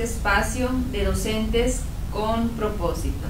este espacio de docentes con propósito.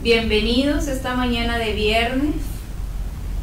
Bienvenidos esta mañana de viernes,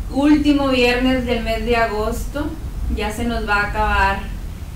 último viernes del mes de agosto. Ya se nos va a acabar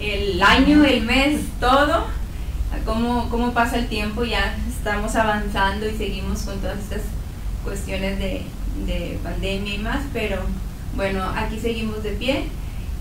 el año, el mes, todo. ¿Cómo, cómo pasa el tiempo? Ya estamos avanzando y seguimos con todas estas cuestiones de, de pandemia y más, pero bueno, aquí seguimos de pie.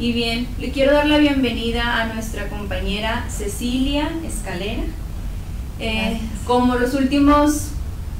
Y bien, le quiero dar la bienvenida a nuestra compañera Cecilia Escalera. Eh, como los últimos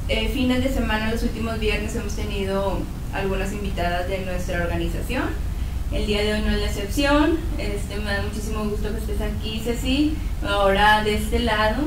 eh, fines de semana, los últimos viernes hemos tenido algunas invitadas de nuestra organización. El día de hoy no es la excepción. Este, me da muchísimo gusto que estés aquí, Ceci. Ahora de este lado.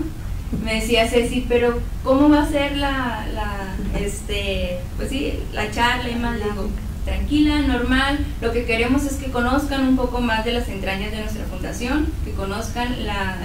Me decía Ceci, pero ¿cómo va a ser la, la este, pues sí, la charla y más? Digo, tranquila, normal. Lo que queremos es que conozcan un poco más de las entrañas de nuestra fundación, que conozcan la,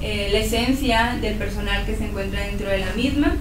eh, la esencia del personal que se encuentra dentro de la misma.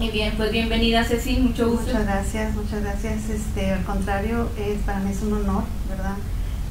Y bien, pues bienvenida Ceci, mucho gusto. Muchas gracias, muchas gracias. Este, al contrario, es, para mí es un honor, ¿verdad?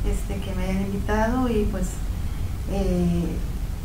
Este, que me hayan invitado y pues eh,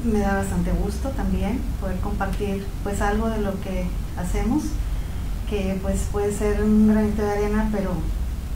me da bastante gusto también poder compartir pues algo de lo que hacemos, que pues puede ser un granito de arena, pero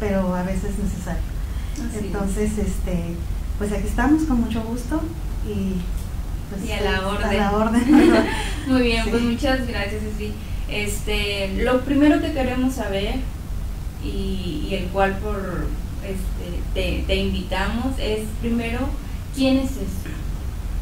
pero a veces necesario. Entonces, este, pues aquí estamos con mucho gusto y, pues, a la orden. A la orden. Muy bien, pues muchas gracias, Ceci. Este, lo primero que queremos saber y, el cual por este, te, invitamos es primero, ¿quién es Ceci?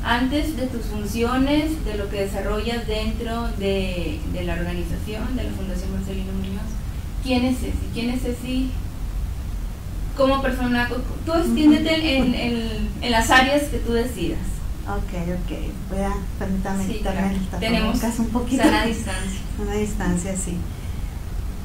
Antes de tus funciones, de lo que desarrollas dentro de, de la organización, de la Fundación Marcelino Muñoz, ¿quién es Ceci? ¿Quién es Ceci? Como persona, tú extiéndete en, en, en, las áreas que tú decidas. Ok, ok. Voy a, permítame sí, Tenemos un poquito. Sana distancia. Una distancia, sí.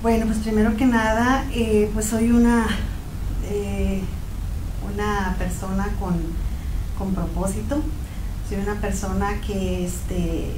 Bueno, pues primero que nada, eh, pues soy una, eh, una persona con, con propósito. Soy una persona que, este,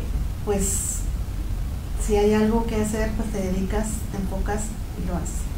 pues, si hay algo que hacer, pues te dedicas, te enfocas y lo haces.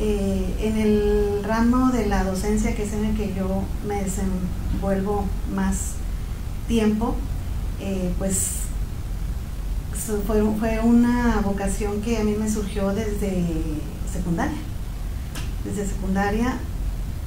Eh, en el ramo de la docencia, que es en el que yo me desenvuelvo más tiempo, eh, pues fue, fue, una vocación que a mí me surgió desde secundaria, desde secundaria,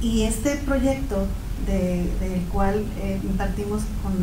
y este proyecto del cual eh, impartimos con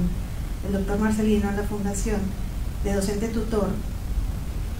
el doctor Marcelino en la fundación de docente tutor,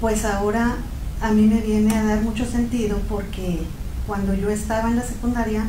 pues ahora a mí me viene a dar mucho sentido porque cuando yo estaba en la secundaria,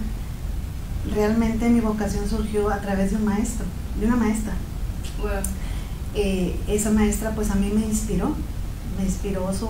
realmente mi vocación surgió a través de un maestro, de una maestra. Eh, esa maestra pues a mí me inspiró, me inspiró su,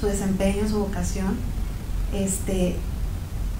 su desempeño, su vocación. Este,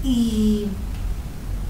y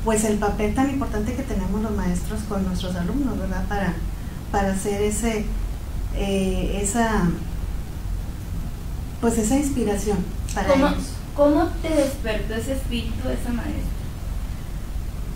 pues el papel tan importante que tenemos los maestros con nuestros alumnos, ¿verdad? Para, para hacer ese, eh, esa pues esa inspiración para ¿Cómo, ellos. ¿Cómo te despertó ese espíritu de esa maestra?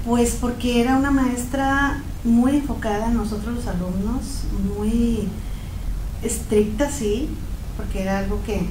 Pues porque era una maestra muy enfocada en nosotros los alumnos, muy estricta, sí, porque era algo que,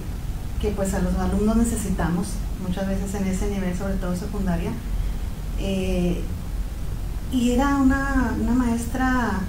pues a los alumnos necesitamos muchas veces en ese nivel, sobre todo secundaria. Eh, y era una, una maestra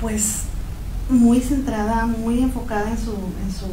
pues muy centrada, muy enfocada en su, en su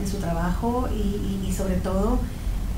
en su trabajo y, sobre todo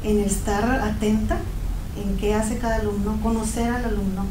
en estar atenta en qué hace cada alumno, conocer al alumno.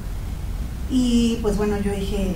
Y pues bueno, yo dije,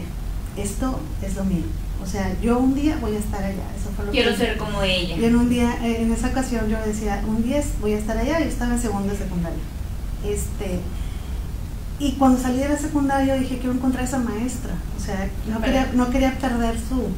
esto es lo mío. O sea, yo un día voy a estar allá. Eso fue lo Quiero ser como ella. Y en un día, eh, en esa ocasión yo decía, un día voy a estar allá, yo estaba en segundo de secundaria. Este, y cuando salí de la secundaria dije, quiero encontrar a esa maestra. O sea, no quería, no quería perder su,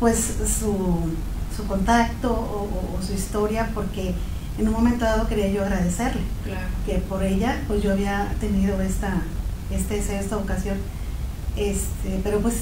pues su, su contacto o, su historia porque en un momento dado quería yo agradecerle. Que por ella pues yo había tenido esta este esta ocasión. Este pero pues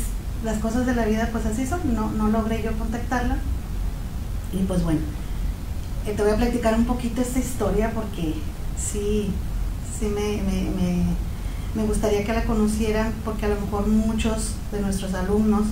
las cosas de la vida pues así son. No, no logré yo contactarla. Y pues bueno eh, te voy a platicar un poquito esta historia porque sí sí me, me, me gustaría que la conocieran porque a lo mejor muchos de nuestros alumnos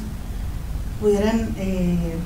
pudieran eh,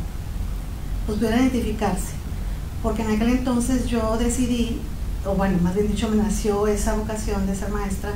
pues pudieran identificarse. Porque en aquel entonces yo decidí, o bueno, más bien dicho, me nació esa vocación de ser maestra,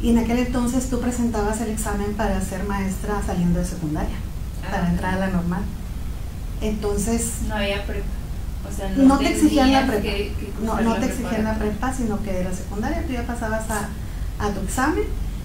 Y en aquel entonces tú presentabas el examen para ser maestra saliendo de secundaria, para Ah, entrar a la normal. Entonces, No había prepa. O sea, no, te exigían la prepa. que- que no, no la te exigían la prepa, sino que de la secundaria tú ya pasabas a, a tu examen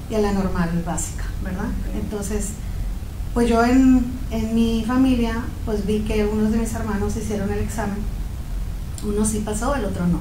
y a la normal básica, ¿verdad? Entonces, pues yo en, en mi familia, pues vi que unos de mis hermanos hicieron el examen. Uno sí pasó, el otro no.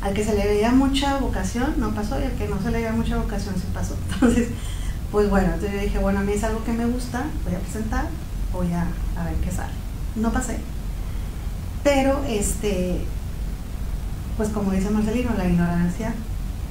Al que se le veía mucha vocación, no pasó, y al que no se le veía mucha vocación, sí pasó. Entonces, pues bueno, entonces yo dije, bueno, a mí es algo que me gusta, voy a presentar, voy a, a ver qué sale. No pasé. Pero, este, pues como dice Marcelino, la ignorancia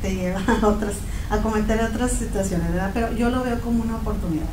te lleva a otras, a cometer otras situaciones, ¿verdad? Pero yo lo veo como una oportunidad.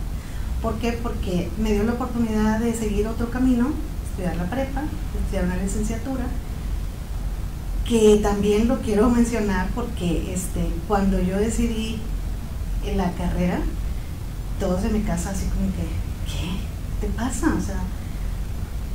¿Por qué? Porque me dio la oportunidad de seguir otro camino, estudiar la prepa, estudiar una licenciatura, que también lo quiero mencionar porque este, cuando yo decidí en la carrera, todos en mi casa así como que, ¿qué te pasa? O sea,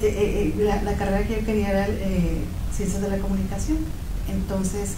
eh, eh, eh, la, carrera que yo quería era ciencias de la comunicación. Entonces,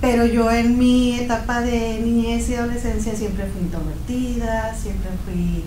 pero yo en mi etapa de niñez y adolescencia siempre fui introvertida, siempre fui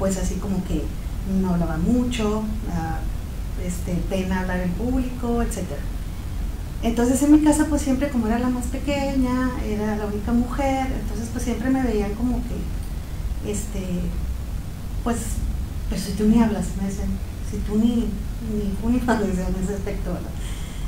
pues así como que no hablaba mucho, ah, este, pena hablar en público, etcétera. Entonces en mi casa pues siempre como era la más pequeña, era la única mujer, entonces pues siempre me veían como que, este, pues, pues si tú ni hablas, me dicen, si tú ni, ni ni decían en ese aspecto, ¿verdad?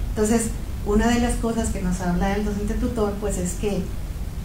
Entonces, una de las cosas que nos habla el docente tutor pues es que,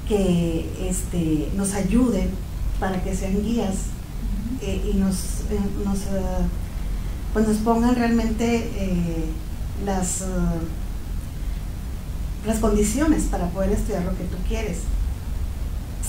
que este, nos ayuden para que sean guías y nos, eh, pues nos pongan realmente eh, las, eh, las condiciones para poder estudiar lo que tú quieres.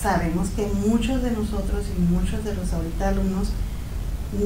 Sabemos que muchos de nosotros y muchos de los ahorita alumnos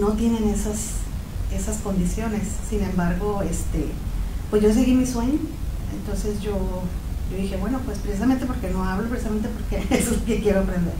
no tienen esas, esas condiciones. Sin embargo, este, pues yo seguí mi sueño. Entonces yo, yo dije, bueno, pues precisamente porque no hablo, precisamente porque eso es lo que quiero aprender.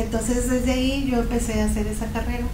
Entonces desde ahí yo empecé a hacer esa carrera.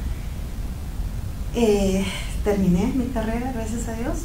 Eh, terminé mi carrera, gracias a Dios.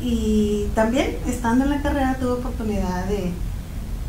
Y también estando en la carrera tuve oportunidad de,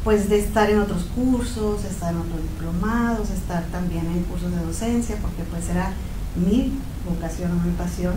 pues, de estar en otros cursos, estar en otros diplomados, estar también en cursos de docencia, porque pues era mi vocación o mi pasión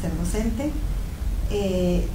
ser docente. Eh,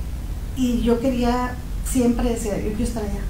y yo quería, siempre decía, yo quiero estar allá,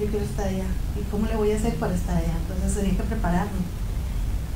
yo quiero estar allá. ¿Y cómo le voy a hacer para estar allá? Entonces tenía que prepararme.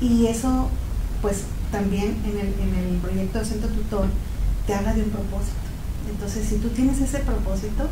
Y eso, pues también en el, en el proyecto de Centro Tutor te habla de un propósito. Entonces, si tú tienes ese propósito,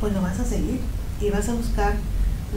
pues lo vas a seguir y vas a buscar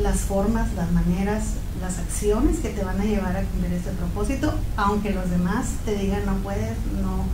las formas, las maneras, las acciones que te van a llevar a cumplir ese propósito, aunque los demás te digan no puedes, no,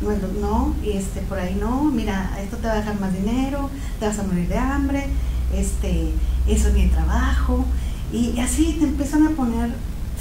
no, no, y este, por ahí no, mira, esto te va a dejar más dinero, te vas a morir de hambre, este, eso es mi trabajo, y así te empiezan a poner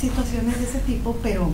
situaciones de ese tipo, pero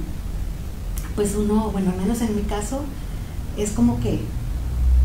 pues uno, bueno, al menos en mi caso, es como que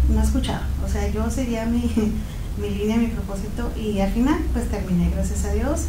no escuchaba, o sea, yo seguía mi, mi línea, mi propósito, y al final pues terminé, gracias a Dios,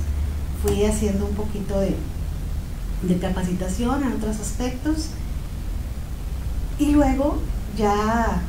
fui haciendo un poquito de, de capacitación en otros aspectos, y luego ya,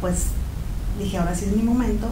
pues dije, ahora sí es mi momento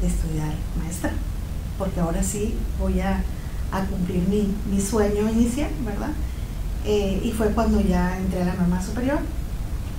de estudiar maestra, porque ahora sí voy a, a cumplir mi, mi sueño inicial, ¿verdad? Eh, y fue cuando ya entré a la norma superior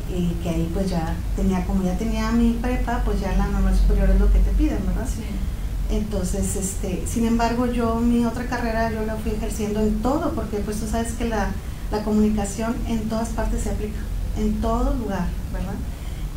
y que ahí pues ya tenía, como ya tenía mi prepa, pues ya la norma superior es lo que te piden, ¿verdad? Sí. Entonces, este, sin embargo, yo mi otra carrera yo la fui ejerciendo en todo, porque pues tú sabes que la, la comunicación en todas partes se aplica, en todo lugar, ¿verdad?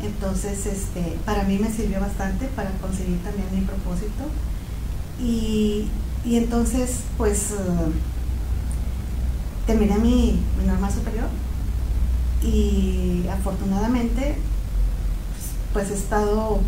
Entonces, este, para mí me sirvió bastante para conseguir también mi propósito. Y, y entonces, pues, eh, terminé mi, mi norma superior y afortunadamente, pues he estado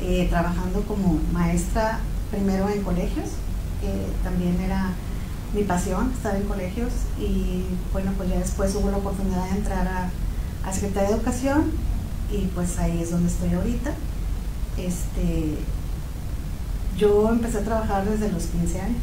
eh, trabajando como maestra primero en colegios, que también era mi pasión estar en colegios y bueno, pues ya después hubo la oportunidad de entrar a, a Secretaría de Educación y pues ahí es donde estoy ahorita. Este, yo empecé a trabajar desde los 15 años,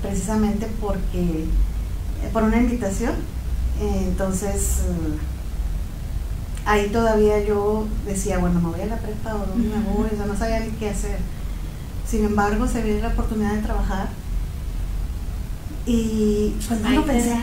precisamente porque, eh, por una invitación, entonces eh, ahí todavía yo decía, bueno, me voy a la prepa o dónde me voy, o sea, no sabía ni qué hacer. Sin embargo, se vio la oportunidad de trabajar. Y pues no lo pensé.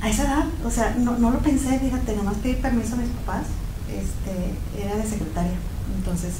a esa edad, o sea, no, no lo pensé, fíjate, nomás pedí permiso a mis papás, este, era de secretaria, entonces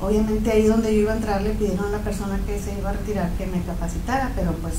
obviamente ahí donde yo iba a entrar le pidieron a la persona que se iba a retirar que me capacitara, pero pues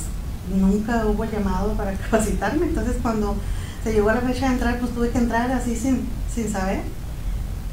nunca hubo llamado para capacitarme, entonces cuando se llegó a la fecha de entrar, pues tuve que entrar así sin, sin saber,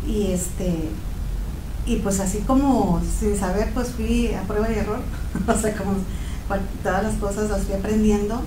y este, y pues así como sin saber, pues fui a prueba y error, o sea, como todas las cosas las fui aprendiendo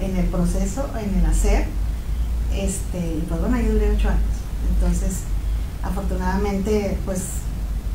en el proceso, en el hacer, este, y pues bueno, ahí duré ocho años, entonces afortunadamente pues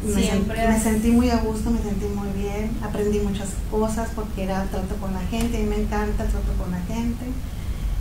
me, sentí muy a gusto, me sentí muy bien, aprendí muchas cosas porque era trato con la gente, y me encanta el trato con la gente,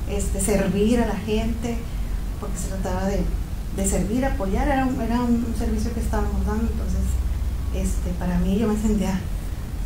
este, servir a la gente, porque se trataba de, servir, apoyar, era un, era un servicio que estábamos dando, entonces este, para mí yo me sentía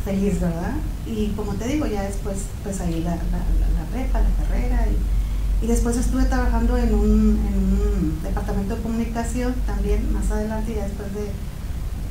feliz, ¿verdad? Y como te digo, ya después, pues ahí la, la, prepa, la carrera, y, y, después estuve trabajando en un, en un departamento de comunicación también más adelante, ya después de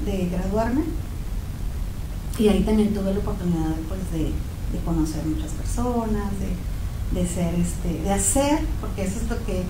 de graduarme y ahí también tuve la oportunidad pues, de, conocer muchas personas, de, ser, este, de hacer, porque eso es lo que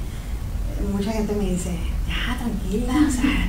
mucha gente me dice, ya, tranquila, o sea,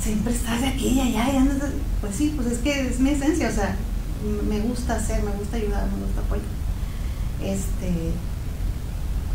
siempre estás de aquí y allá, y pues sí, pues es que es mi esencia, o sea, me gusta hacer, me gusta ayudar, me gusta apoyar. Este,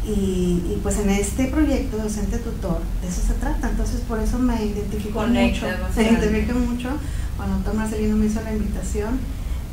y, pues en este proyecto docente tutor, de eso se trata, entonces por eso me identifico mucho, me identifico mucho cuando doctor Marcelino me hizo la invitación,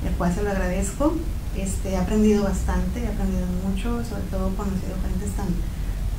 el cual se lo agradezco, este, he aprendido bastante, he aprendido mucho, sobre todo conocido gente tan,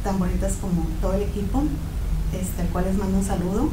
tan bonitas como todo el equipo, este, al cual les mando un saludo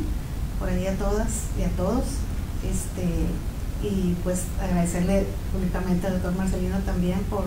por ahí a todas y a todos, este, y pues agradecerle públicamente al doctor Marcelino también por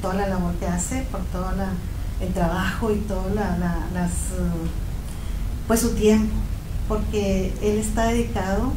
toda la labor que hace, por toda la el trabajo y todo la, las uh, pues su tiempo porque él está dedicado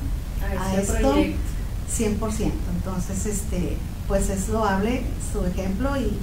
a, esto 100% entonces este pues es loable su ejemplo y,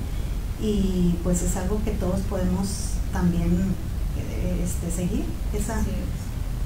y pues es algo que todos podemos también eh, este, seguir esa,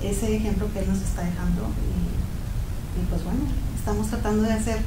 ese ejemplo que él nos está dejando y, y pues bueno estamos tratando de hacer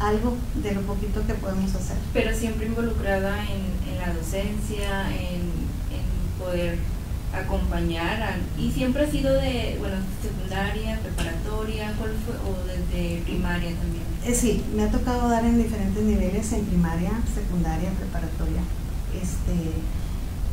algo de lo poquito que podemos hacer. Pero siempre involucrada en, la docencia, en, poder acompañar, y siempre ha sido de, bueno, secundaria, preparatoria, ¿cuál fue? o desde primaria también. Eh, sí, me ha tocado dar en diferentes niveles, en primaria, secundaria, preparatoria, este,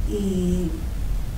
y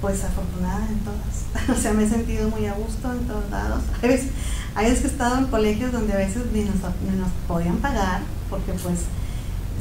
pues afortunada en todas, o sea, me he sentido muy a gusto en todos lados, hay veces que he estado en colegios donde a veces ni nos, nos podían pagar, porque pues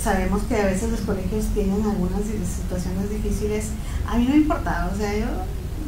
sabemos que a veces los colegios tienen algunas situaciones difíciles. A mí no me importaba, o sea, yo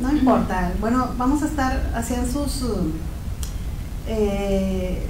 no importa. Bueno, vamos a estar, hacían sus, eh,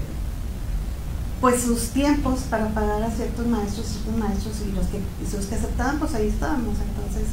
pues sus tiempos para pagar a ciertos maestros, ciertos maestros y los que, y los que aceptaban, pues ahí estábamos. Entonces,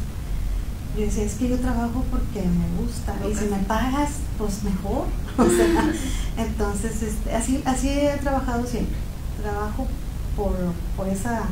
yo decía, es que yo trabajo porque me gusta y si me pagas, pues mejor. O sea, entonces, este, así, así he trabajado siempre. Trabajo por, por esa,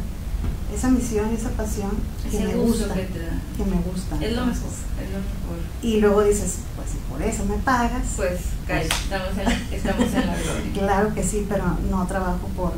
esa misión, esa pasión que me gusta. Que, me gusta. Es lo, mejor, es lo mejor. Y luego dices, pues si por eso me pagas. Pues, pues estamos, en, estamos en la gloria. Claro que sí, pero no trabajo por,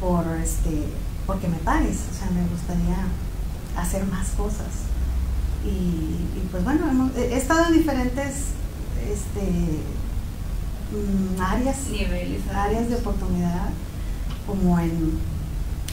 por este, porque me pagues. O sea, me gustaría hacer más cosas y, pues bueno, he estado en diferentes este, mm, áreas, áreas. De oportunidad, como en,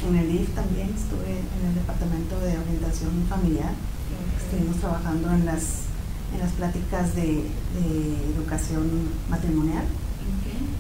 en el IF también, estuve en el departamento de orientación familiar, estuvimos trabajando en las, en las pláticas de, educación matrimonial.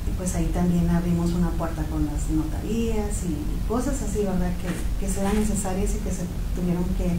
Y pues ahí también abrimos una puerta con las notarías y, cosas así, ¿verdad? Que, que serán necesarias y que se tuvieron que,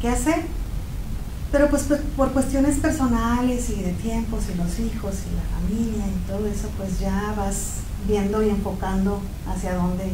que hacer pero pues, pues por cuestiones personales y de tiempos y los hijos y la familia y todo eso, pues ya vas viendo y enfocando hacia dónde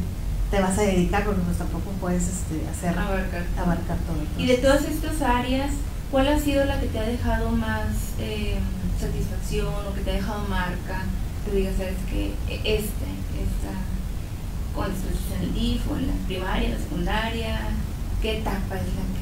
te vas a dedicar, porque pues tampoco puedes este, hacer abarcar. abarcar todo. Y de todas estas áreas, ¿cuál ha sido la que te ha dejado más eh, satisfacción o que te ha dejado marca? Que digas, sabes que este, esta, cuando estás en el DIF o en la primaria, la secundaria, ¿qué etapa es la que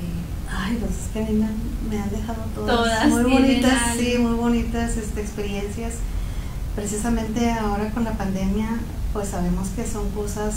Ay, pues es que a mí me han, dejado todas, muy bonitas, sí, muy bonitas este, experiencias. Precisamente ahora con la pandemia, pues sabemos que son cosas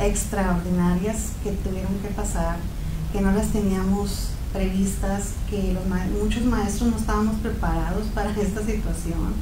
extraordinarias que tuvieron que pasar, que no las teníamos previstas, que los muchos maestros no estábamos preparados para esta situación,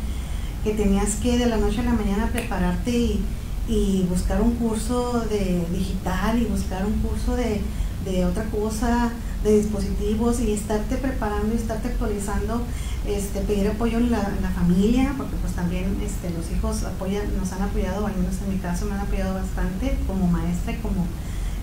que tenías que de la noche a la mañana prepararte y, y buscar un curso de digital y buscar un curso de, de otra cosa, de dispositivos y estarte preparando y estarte actualizando, este, pedir apoyo en la, familia, porque pues también este, los hijos apoyan, nos han apoyado, al menos en mi caso me han apoyado bastante como maestra y como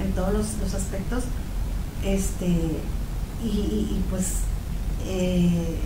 en todos los, aspectos. Este, y, pues eh,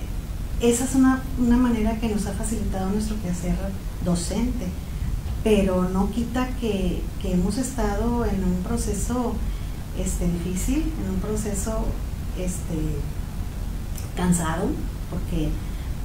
esa es una, una, manera que nos ha facilitado nuestro quehacer docente, pero no quita que, que hemos estado en un proceso este, difícil, en un proceso este, cansado, porque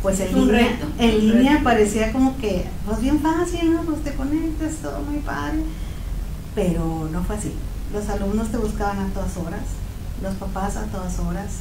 pues en línea, en línea parecía como que, pues bien fácil, ¿no? Pues te conectas, todo muy padre, pero no fue así. Los alumnos te buscaban a todas horas, los papás a todas horas,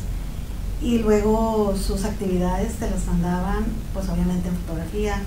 y luego sus actividades te las mandaban, pues obviamente en fotografía,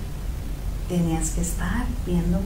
tenías que estar viendo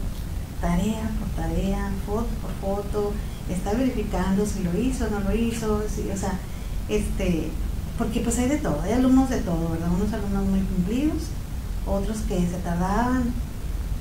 tarea por tarea, foto por foto, está verificando si lo hizo no lo hizo, si, o sea, este, porque pues hay de todo, hay alumnos de todo, ¿verdad? Unos alumnos muy cumplidos, otros que se tardaban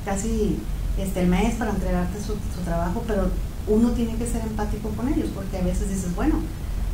casi este, el mes para entregarte su, trabajo, pero uno tiene que ser empático con ellos, porque a veces dices, bueno,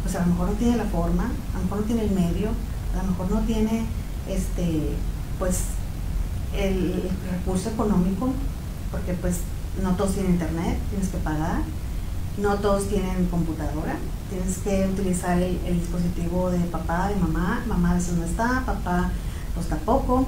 pues a lo mejor no tiene la forma, a lo mejor no tiene el medio, a lo mejor no tiene este, pues el recurso económico, porque pues no todos tienen internet, tienes que pagar, no todos tienen computadora, tienes que utilizar el, dispositivo de papá, de mamá, mamá a veces no está, papá pues tampoco,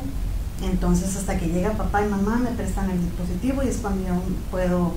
entonces hasta que llega papá y mamá me prestan el dispositivo y es cuando yo puedo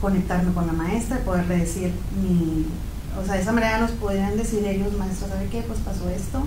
conectarme con la maestra, poderle decir mi, o sea, de esa manera nos podrían decir ellos, maestros, ¿sabe qué? Pues pasó esto,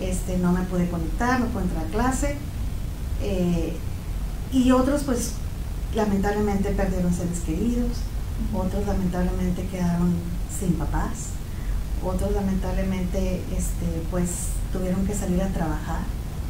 este, no me pude conectar, no pude entrar a clase, eh, y otros pues lamentablemente perdieron seres queridos, otros lamentablemente quedaron sin papás, otros lamentablemente este, pues tuvieron que salir a trabajar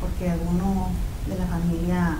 porque alguno de la familia,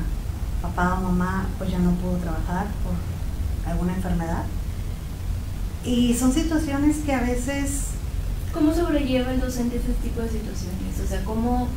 papá o mamá, pues ya no pudo trabajar por alguna enfermedad. Y son situaciones que a veces... ¿Cómo sobrelleva el docente ese tipo de situaciones? O sea, ¿cómo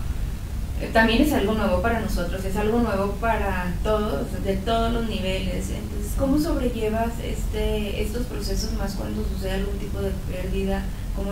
también es algo nuevo para nosotros, es algo nuevo para todos, de todos los niveles. Entonces, ¿cómo sobrellevas este, estos procesos más cuando sucede algún tipo de pérdida? ¿Cómo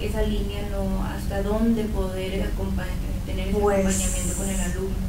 esa línea no, hasta dónde poder tener ese pues, acompañamiento con el alumno?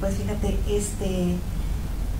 Pues fíjate, este,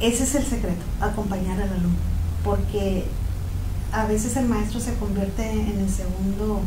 ese es el secreto, acompañar al alumno, porque a veces el maestro se convierte en el segundo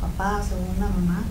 papá, segunda mamá,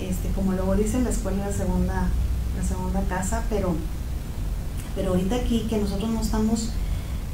este, como luego dice en la escuela la segunda, la segunda casa, pero, pero ahorita aquí que nosotros no estamos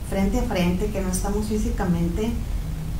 frente a frente, que no estamos físicamente,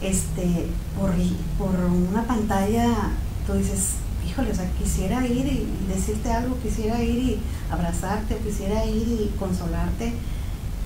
este, por, por una pantalla, tú dices, híjole, o sea, quisiera ir y, decirte algo, quisiera ir y abrazarte, quisiera ir y consolarte.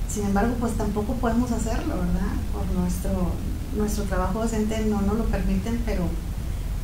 Sin embargo, pues tampoco podemos hacerlo, ¿verdad? Por nuestro, nuestro trabajo docente no nos lo permiten, pero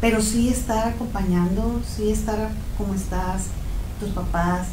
pero sí estar acompañando, sí estar como estás, tus papás,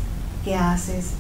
qué haces.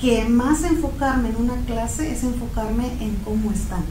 Que más enfocarme en una clase es enfocarme en cómo están,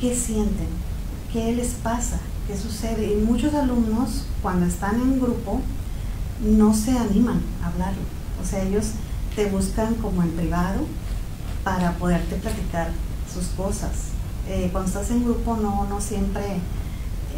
qué sienten, qué les pasa, qué sucede. Y muchos alumnos, cuando están en grupo, no se animan a hablarlo. O sea, ellos te buscan como en privado para poderte platicar sus cosas. Eh, cuando estás en grupo no, no siempre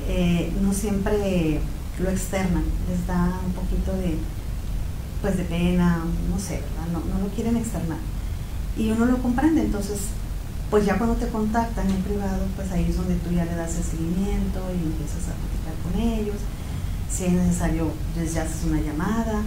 eh, no siempre lo externan, les da un poquito de, pues de pena, no sé, No, no, lo quieren externar. Y uno lo comprende, entonces, pues ya cuando te contactan en privado, pues ahí es donde tú ya le das el seguimiento y empiezas a platicar con ellos. Si es necesario, les haces una llamada.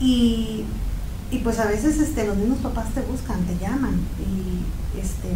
Y, y pues a veces este, los mismos papás te buscan, te llaman. Y este,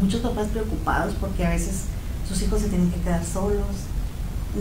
muchos papás preocupados porque a veces sus hijos se tienen que quedar solos,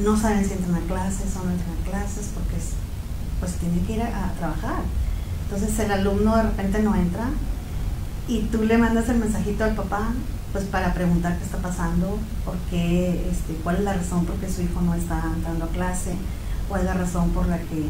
no saben si entran a clases o no entran a clases porque pues tienen que ir a, trabajar. Entonces el alumno de repente no entra y tú le mandas el mensajito al papá pues para preguntar qué está pasando, por qué, este, cuál es la razón por qué su hijo no está entrando a clase, cuál es la razón por la que,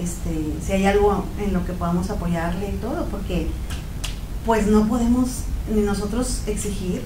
este, si hay algo en lo que podamos apoyarle y todo, porque pues no podemos ni nosotros exigir,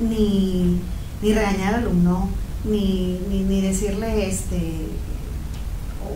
ni, ni regañar al alumno, ni, ni, decirle este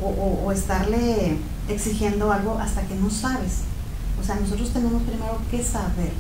o, estarle exigiendo algo hasta que no sabes. O sea, nosotros tenemos primero que saber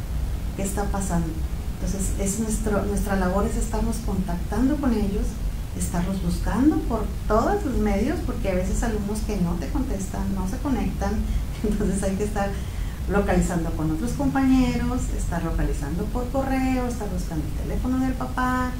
qué está pasando. Entonces, es nuestro, nuestra labor es estarnos contactando con ellos, estarlos buscando por todos los medios, porque a veces alumnos que no te contestan, no se conectan, entonces hay que estar localizando con otros compañeros, estar localizando por correo, estar buscando el teléfono del papá,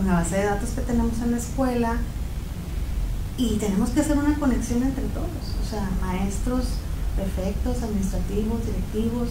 una base de datos que tenemos en la escuela. Y tenemos que hacer una conexión entre todos, o sea, maestros, prefectos, administrativos, directivos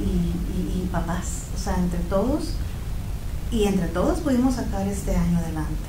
y, papás, o sea, entre todos. Y entre todos pudimos sacar este año adelante,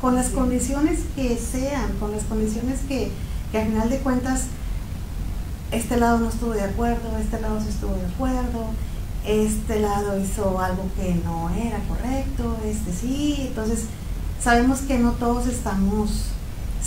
con las condiciones que sean, con las condiciones que, que al final de cuentas este lado no estuvo de acuerdo, este lado sí estuvo de acuerdo, este lado hizo algo que no era correcto, este sí, entonces sabemos que no todos estamos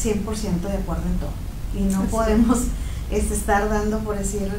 100% de acuerdo en todo y no podemos este, estar dando, por decir,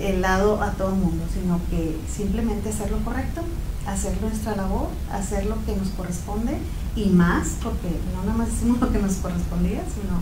el lado a todo el mundo, sino que simplemente hacer lo correcto, hacer nuestra labor, hacer lo que nos corresponde y más, porque no nada más hicimos lo que nos correspondía, sino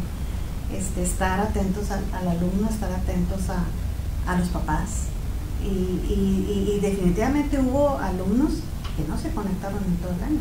este, estar atentos al, alumno, estar atentos a, los papás. Y, definitivamente hubo alumnos que no se conectaron en todo el año.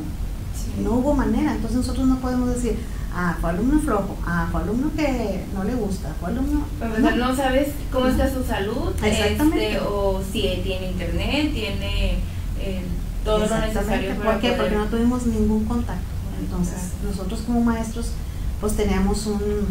No hubo manera, entonces nosotros no podemos decir, ah, fue alumno flojo, ah, fue alumno que no le gusta, fue alumno... no, no sabes cómo está su salud, este, o si tiene internet, tiene eh, todo lo necesario. ¿Por qué? Porque no tuvimos ningún contacto. Entonces, nosotros como maestros, pues teníamos un,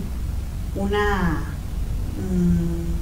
una mm,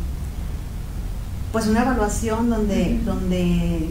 pues una evaluación donde, donde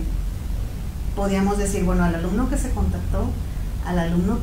podíamos decir, bueno, al alumno que se contactó, al alumno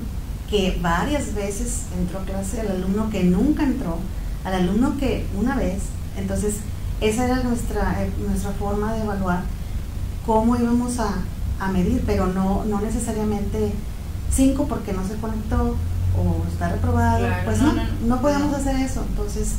que varias veces entró a clase, al alumno que nunca entró, al alumno que una vez, entonces esa era nuestra, eh, nuestra forma de evaluar cómo íbamos a, medir, pero no, no necesariamente cinco porque no se conectó, o está reprobado, pues no, no, podemos hacer eso. Entonces,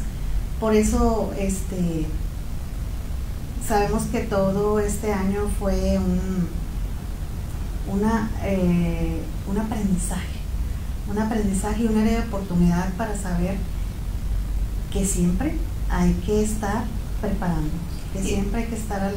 por eso este sabemos que todo este año fue un una eh, un aprendizaje, un aprendizaje y un área de oportunidad para saber que siempre hay que estar preparándonos, que siempre hay que estar al,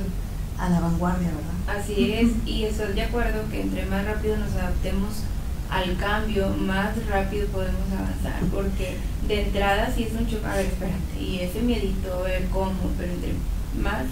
a la vanguardia, ¿verdad? Así es, y estoy de acuerdo que entre más rápido nos adaptemos al cambio, más rápido podemos avanzar, porque de entrada sí es un choque, a ver, espérate, y ese miedito, ver cómo, pero entre más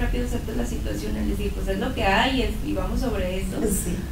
rápido aceptas la situación, es decir, pues es lo que hay y vamos sobre eso,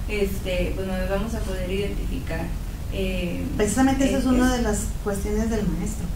este, pues nos vamos a poder identificar. Eh, Precisamente esa es, una de las cuestiones del maestro.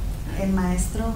El maestro,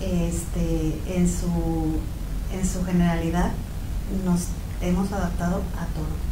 este, en su, en su generalidad, nos hemos adaptado a todo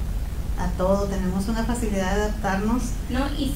a todo, tenemos una facilidad de adaptarnos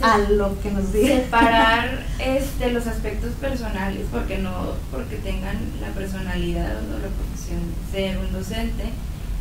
a lo que nos diga. Separar este, los aspectos personales, porque no porque tengan la personalidad o la profesión de ser un docente.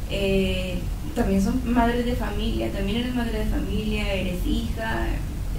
Eh, también son madres de familia, también eres madre de familia, eres hija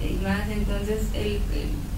y más, entonces el,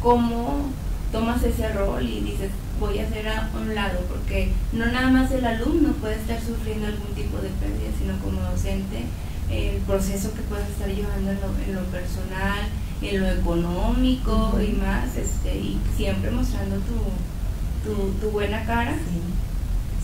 cómo tomas ese rol y dices voy a hacer a un lado, porque no nada más el alumno puede estar sufriendo algún tipo de pérdida, sino como docente el proceso que puedes estar llevando en lo, personal, en lo económico y más, este, y siempre mostrando tu, tu, buena cara.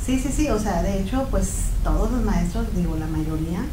Sí. sí, sí, o sea, de hecho, pues todos los maestros, digo, la mayoría,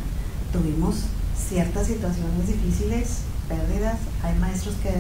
tuvimos ciertas situaciones difíciles, pérdidas, hay maestros que eh,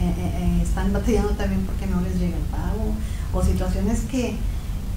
eh, eh, están batallando también porque no les llega el pago, o situaciones que,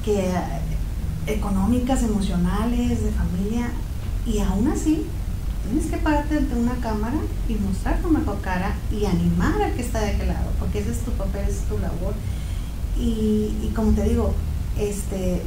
que económicas, emocionales, de familia, y aún así, tienes que pararte ante una cámara y mostrar tu mejor cara y animar al que está de aquel lado, porque ese es tu papel, es tu labor. Y, como te digo, este,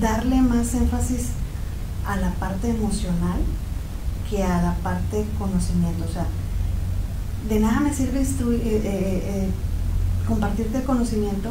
darle más énfasis a la parte emocional que a la parte conocimiento. O sea, de nada me sirve eh, eh, eh, compartirte conocimiento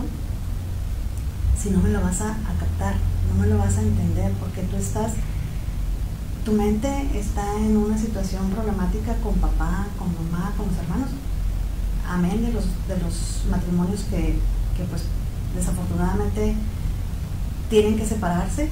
si no me lo vas a captar, no me lo vas a entender, porque tú estás tu mente está en una situación problemática con papá, con mamá, con los hermanos. Amén de los, de los matrimonios que, pues desafortunadamente tienen que separarse.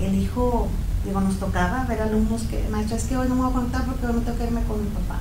El hijo Digo, nos tocaba ver alumnos que, maestra, es que hoy no me voy a conectar porque hoy no tengo que irme con mi papá.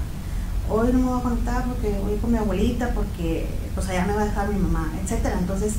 Hoy no me voy a conectar porque voy con mi abuelita porque pues allá me va a dejar mi mamá, etcétera. Entonces,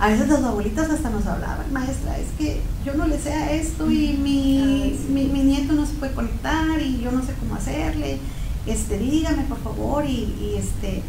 a veces las abuelitas hasta nos hablaban, maestra, es que yo no le sé a esto y mi, mi, mi, nieto no se puede conectar y yo no sé cómo hacerle, este, dígame por favor y, y este,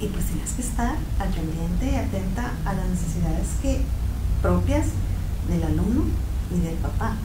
y pues tienes que estar al pendiente y atenta a las necesidades que propias del alumno y del papá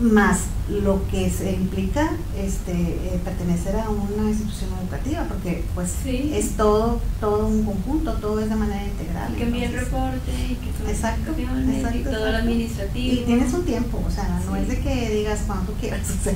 más lo que se implica este eh, pertenecer a una institución educativa porque pues Sí. es todo todo un conjunto todo es de manera integral que envíe el entonces- reporte y que son Exacto, exacto, y todo lo exacto. administrativo. y tienes un tiempo o sea no Sí. es de que digas cuando tú quieras o sea,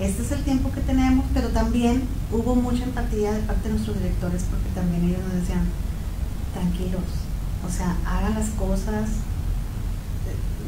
este es el tiempo que tenemos pero también hubo mucha empatía de parte de nuestros directores porque también ellos nos decían tranquilos o sea hagan las cosas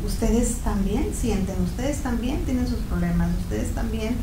ustedes también sienten, ustedes también tienen sus problemas, ustedes también,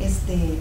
este,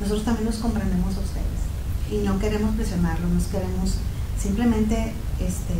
nosotros también nos comprendemos a ustedes y no queremos presionarlos, nos queremos simplemente este,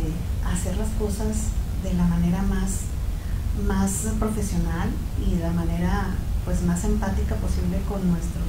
hacer las cosas de la manera más, más profesional y de la manera pues más empática posible con nuestros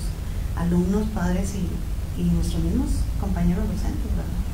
alumnos, padres y, y nuestros mismos compañeros docentes, ¿verdad?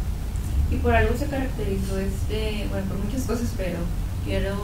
Y por algo se caracterizó este, bueno, por muchas cosas, pero quiero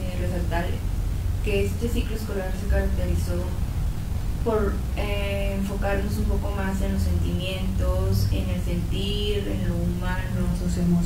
eh, resaltar que este ciclo escolar se caracterizó por eh, enfocarnos un poco más en los sentimientos, en el sentir, en lo humano,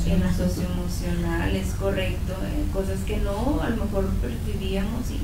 En lo socioemocional. es correcto, eh, cosas que no a lo mejor percibíamos y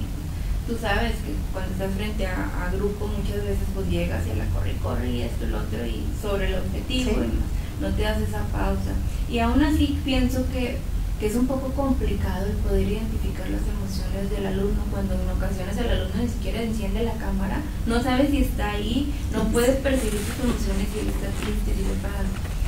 tú sabes que cuando estás frente a, a grupo muchas veces pues llegas y a la corre, corre y esto lo otro y sobre el objetivo Sí. y demás, no te das esa pausa. Y aún así pienso que, que es un poco complicado el poder identificar las emociones del alumno cuando en ocasiones el alumno ni siquiera enciende la cámara, no sabes si está ahí, no puedes percibir sus emociones si él está triste, si está.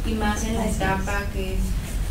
Y más en la etapa que es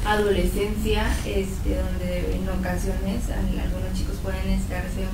adolescencia, este, donde en ocasiones al- algunos chicos pueden estarse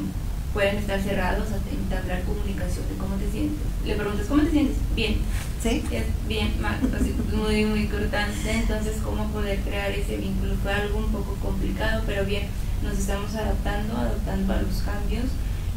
pueden estar cerrados a entablar comunicación de cómo te sientes. Le preguntas cómo te sientes, bien, ¿Sí? es bien, así, muy muy cortante, entonces cómo poder crear ese vínculo fue algo un poco complicado, pero bien, nos estamos adaptando, adaptando a los cambios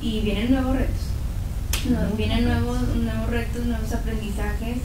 y vienen nuevos retos. No, vienen nuevos, nuevos retos, nuevos aprendizajes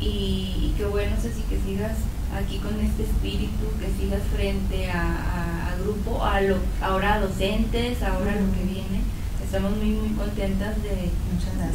y, y qué bueno Ceci que sigas aquí con este espíritu, que sigas frente a, a- a grupo, a lo, ahora a docentes, ahora lo que viene. Estamos muy muy contentas de,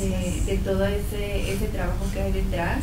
de, de todo ese, ese trabajo que hay detrás.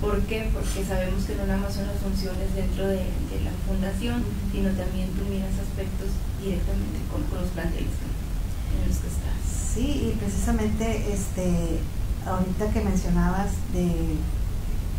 ¿Por qué? Porque sabemos que no nada más son las funciones dentro de, de la fundación, sino también tú miras aspectos directamente con, con los planteles en los que estás. Sí, y precisamente este, ahorita que mencionabas de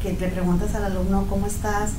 que le preguntas al alumno cómo estás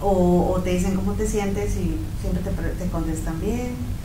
o, o te dicen cómo te sientes y siempre te, te contestan bien.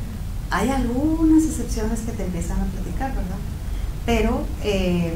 Hay algunas excepciones que te empiezan a platicar, ¿verdad? Pero, eh,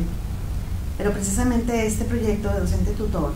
pero precisamente este proyecto de docente tutor,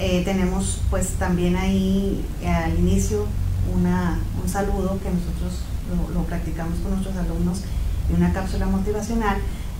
eh, tenemos pues también ahí eh, al inicio una, un saludo que nosotros lo, practicamos con nuestros alumnos y una cápsula motivacional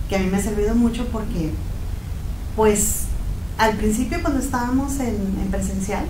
que a mí me ha servido mucho porque pues al principio cuando estábamos en presencial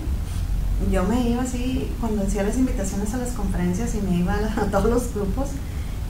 yo me iba así cuando hacía las invitaciones a las conferencias y me iba a, la- a todos los grupos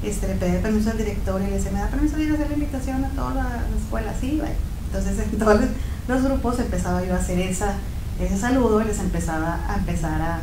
este, le pedía permiso al director y le decía, ¿me da permiso de ir a hacer la invitación a toda la, la escuela? Sí. Entonces en todos los- los grupos empezaba yo a hacer esa, ese saludo y les empezaba a empezar a,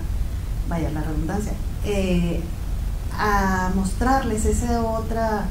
vaya la redundancia, eh, a mostrarles esa otra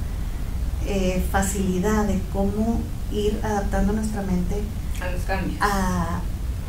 eh, facilidad de cómo ir adaptando nuestra mente A los cambios. a,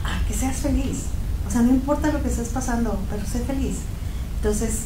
a que seas feliz. O sea, no importa lo que estés pasando, pero sé feliz. Entonces,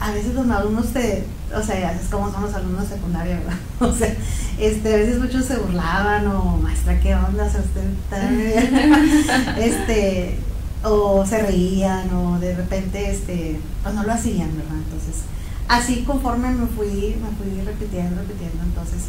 a veces los alumnos te, o sea, sabes cómo son los alumnos secundarios, ¿verdad? O sea, este, a veces muchos se burlaban o, maestra, ¿qué onda? O sea, usted está bien". este, o se reían o de repente, este, pues no lo hacían, ¿verdad? Entonces, así conforme me fui, me fui repitiendo, repitiendo, entonces,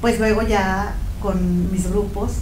pues luego ya con mis grupos,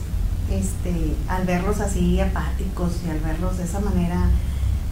este, al verlos así apáticos y al verlos de esa manera,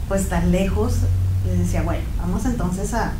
pues tan lejos, les decía, bueno, vamos entonces a,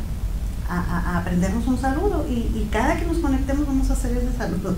aprendernos un saludo y, cada que nos conectemos vamos a hacer ese saludo.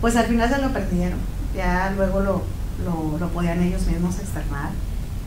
Pues al final se lo aprendieron, ya luego lo, lo, lo podían ellos mismos externar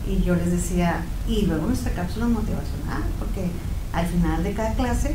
y yo les decía, y luego nuestra cápsula motivacional, porque al final de cada clase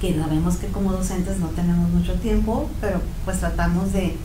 que sabemos que como docentes no tenemos mucho tiempo, pero pues tratamos de,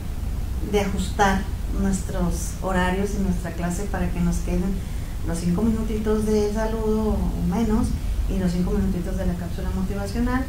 de ajustar nuestros horarios y nuestra clase para que nos queden los cinco minutitos de saludo o menos y los cinco minutitos de la cápsula motivacional.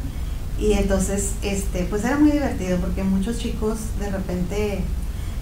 Y entonces, este, pues era muy divertido porque muchos chicos de repente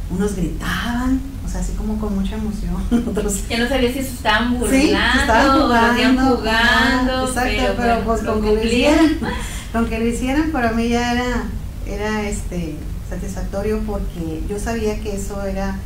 unos gritaban, o sea, así como con mucha emoción, otros... Ya no sabía si se estaban burlando, sí, estaban jugando, jugando, exacto, pero, pues con que lo hicieran, con que lo hicieran para mí ya era, era este satisfactorio porque yo sabía que eso era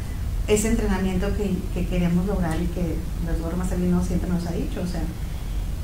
ese entrenamiento que, que queríamos lograr y que el doctor Marcelino siempre nos ha dicho, o sea,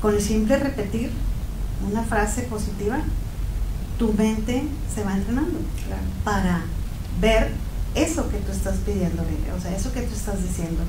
con el simple repetir una frase positiva, tu mente se va entrenando para ver eso que tú estás pidiéndole, o sea, eso que tú estás diciendo.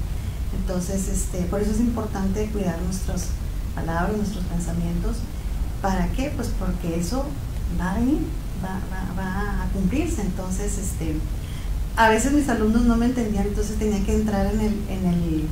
Entonces, este, por eso es importante cuidar nuestras palabras, nuestros pensamientos. ¿Para qué? Pues porque eso va a venir, va, a cumplirse. Entonces, este, a veces mis alumnos no me entendían, entonces tenía que entrar en el, en el,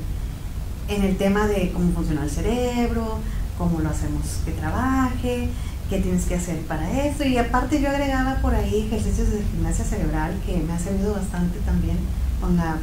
en el tema de cómo funciona el cerebro, cómo lo hacemos que trabaje, qué tienes que hacer para esto. Y aparte yo agregaba por ahí ejercicios de gimnasia cerebral que me ha servido bastante también con la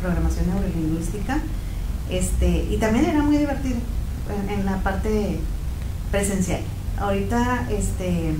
programación neurolingüística. Este, y también era muy divertido en, la parte presencial. Ahorita este,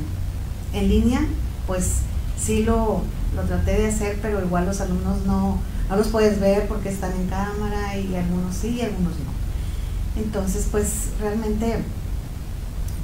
en línea, pues sí lo, lo traté de hacer, pero igual los alumnos no, no los puedes ver porque están en cámara y algunos sí y algunos no. Entonces, pues realmente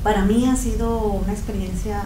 para mí ha sido una experiencia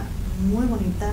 muy bonita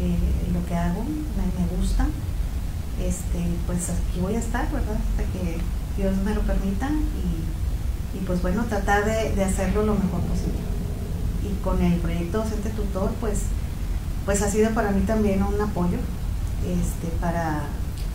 eh, lo que hago, me, gusta. Este, pues aquí voy a estar, ¿verdad? Hasta que Dios me lo permita y, pues bueno, tratar de, hacerlo lo mejor posible. Y con el proyecto Docente Tutor, pues, pues ha sido para mí también un apoyo este, para...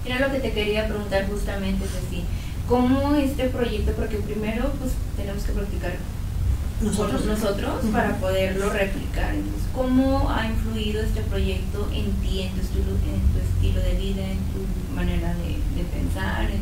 Era lo que te quería preguntar justamente, Ceci. ¿Cómo este proyecto? Porque primero pues tenemos que practicar nosotros, nosotros para poderlo replicar. Entonces, ¿cómo ha influido este proyecto en ti, en tu estilo, en tu estilo de vida, en tu manera de, pensar, en,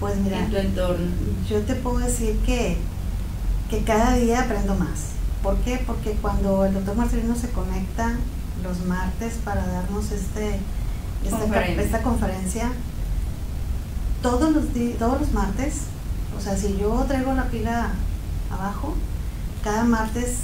pues mira, tu entorno? Yo te puedo decir que, que cada día aprendo más. ¿Por qué? Porque cuando el doctor Marcelino se conecta los martes para darnos este, esta conferencia, esta conferencia todos los, todos los martes, o sea, si yo traigo la pila abajo. Cada martes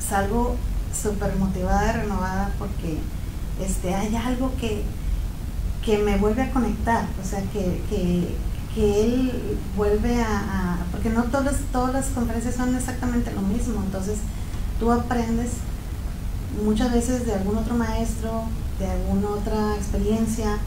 salgo súper motivada, renovada, porque este, hay algo que, que me vuelve a conectar, o sea, que, que, él vuelve a, porque no todas, todas las conferencias son exactamente lo mismo, entonces tú aprendes muchas veces de algún otro maestro, de alguna otra experiencia,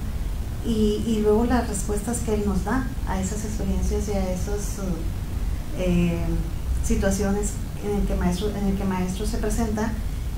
y, luego las respuestas que él nos da a esas experiencias y a esos... Eh, situaciones en el que maestro, en el que maestro se presenta.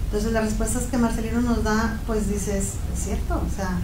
Entonces las respuestas que Marcelino nos da, pues dices, es cierto, o sea,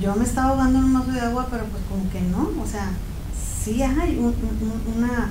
yo me estaba ahogando en un vaso de agua, pero pues como que no, o sea, sí hay una,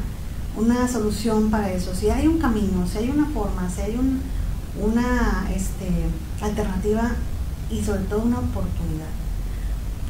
una solución para eso, si hay un camino, si hay una forma, si hay un, una este, alternativa y sobre todo una oportunidad.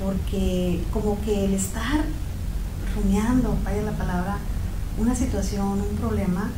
Porque como que el estar rumiando, vaya la palabra, una situación, un problema,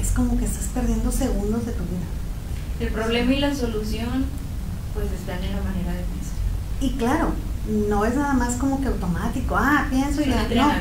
es como que estás perdiendo segundos de tu vida. El problema y la solución pues están en la manera de. Y claro, no es nada más como que automático, ah, pienso y ya. No,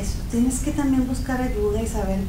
eso, tienes que también buscar ayuda y saber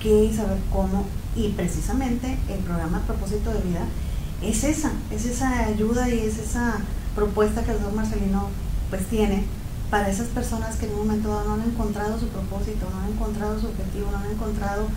qué y saber cómo. Y precisamente el programa Propósito de Vida es esa, es esa ayuda y es esa propuesta que el doctor Marcelino pues tiene para esas personas que en un momento dado no han encontrado su propósito, no han encontrado su objetivo, no han encontrado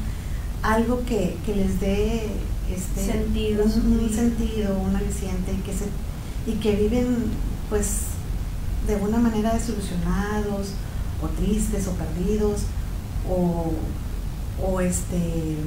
algo que, les dé este, sentido, un, sentido, un aliciente y que, se, y que viven pues de alguna manera desilusionados o tristes o perdidos o, o este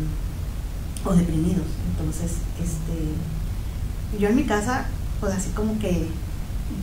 o deprimidos. Entonces, este yo en mi casa, pues así como que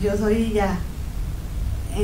yo soy ya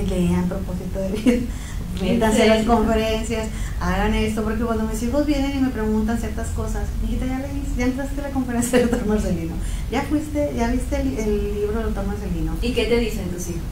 lean propósito de vida, métanse las conferencias, hagan esto, porque cuando mis hijos vienen y me preguntan ciertas cosas, hijita, ya leíste, ya entraste a la conferencia del doctor Marcelino, ya fuiste, ya viste el, libro del doctor Marcelino. ¿Y qué te dicen tus hijos?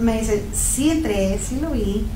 Me dicen, sí entré, sí lo vi,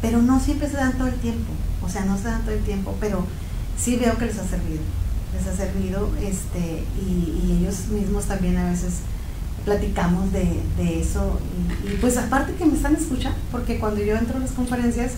pero no siempre se dan todo el tiempo, o sea, no se dan todo el tiempo, pero sí veo que les ha servido. les ha servido este, y, ellos mismos también a veces platicamos de, eso. Y, pues aparte que me están escuchando, porque cuando yo entro a las conferencias,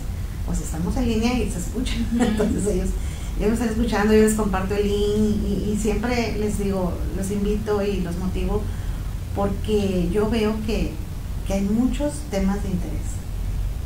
pues estamos en línea y se escuchan, entonces ellos, ellos me están escuchando, yo les comparto el link y, siempre les digo, los invito y los motivo porque yo veo que, que hay muchos temas de interés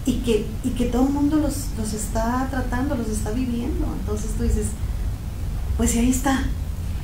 y que, y que todo el mundo los, los está tratando, los está viviendo. Entonces tú dices, pues ahí está,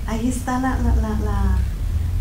ahí está la, la, la,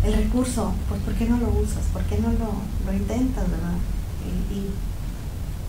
el recurso, pues ¿por qué no lo usas? ¿Por qué no lo, lo intentas, verdad? Y,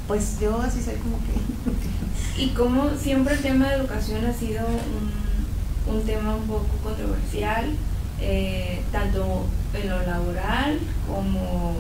pues yo así soy como que... y como siempre el tema de educación ha sido un, un tema un poco controversial, eh, tanto en lo laboral como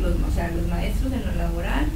los, o sea, los maestros en lo laboral,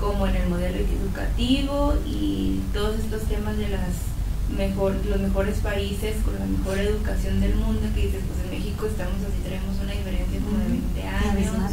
como en el modelo educativo y todos estos temas de las mejor, los mejores países con la mejor educación del mundo, que dices, pues en México estamos así, tenemos una diferencia como de 20 años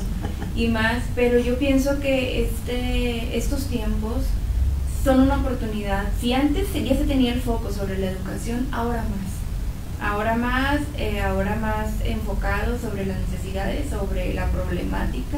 y más, pero yo pienso que este, estos tiempos son una oportunidad. Si antes ya se tenía el foco sobre la educación, ahora más. Ahora más, eh, ahora más enfocado sobre las necesidades, sobre la problemática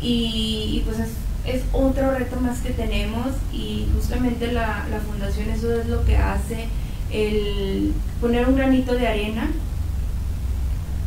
y, y pues es es otro reto más que tenemos y justamente la, fundación eso es lo que hace, el poner un granito de arena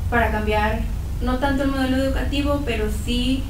para cambiar no tanto el modelo educativo, pero sí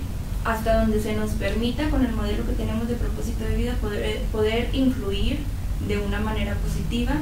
hasta donde se nos permita con el modelo que tenemos de propósito de vida poder, poder influir de una manera positiva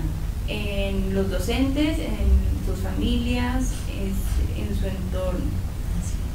en los docentes, en sus familias, en su entorno.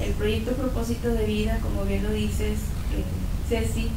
El proyecto propósito de vida, como bien lo dices, Ceci,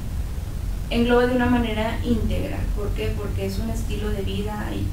engloba de una manera integral. ¿Por qué? Porque es un estilo de vida y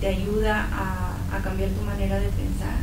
te ayuda a, cambiar tu manera de pensar,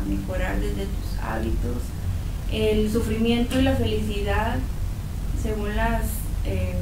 a mejorar desde tus hábitos. El sufrimiento y la felicidad, según las eh,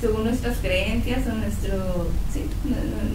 según nuestras creencias o nuestro,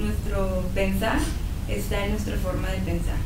nuestro pensar, está en nuestra forma de pensar.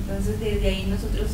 Entonces desde ahí nosotros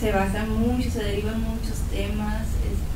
se basan mucho, se derivan muchos temas,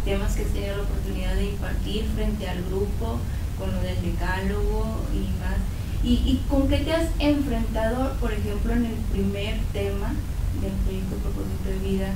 temas que tenido la oportunidad de impartir frente al grupo, con lo del decálogo y más. ¿Y, con qué te has enfrentado, por ejemplo, en el primer tema del proyecto Propósito de Vida,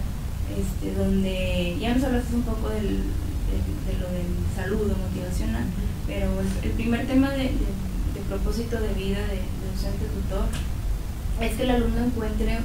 este, donde ya nos hablaste un poco del, de, lo del saludo motivacional, pero el, primer tema de, propósito de vida de, de docente tutor es que el alumno encuentre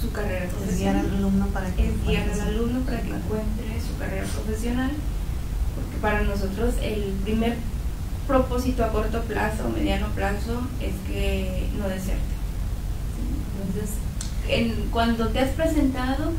su carrera profesional. Es guiar al alumno para que, al alumno para que encuentre su carrera profesional, porque para nosotros el primer propósito a corto plazo o mediano plazo es que no deserte. Entonces, en, cuando te has presentado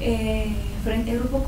eh, frente al grupo,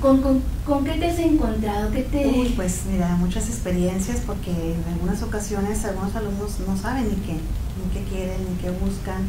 ¿con, con, con, qué te has encontrado? ¿Qué te... Uy, pues mira, muchas experiencias porque en algunas ocasiones algunos alumnos no saben ni qué, ni qué quieren, ni qué buscan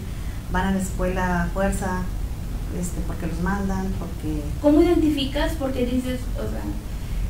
van a la escuela a fuerza, este, porque los mandan, porque... ¿Cómo identificas? Porque dices, o sea,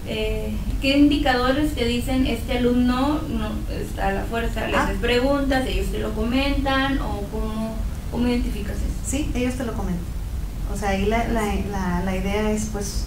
eh, ¿qué indicadores te dicen este alumno no está a la fuerza? ¿Les ah. preguntas, ellos te lo comentan o cómo, cómo identificas eso? Sí, ellos te lo comentan. O sea, ahí la, la, la, la idea es pues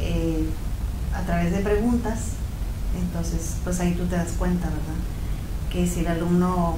eh, a través de preguntas, entonces pues ahí tú te das cuenta, ¿verdad? Que si el alumno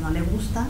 no le gusta,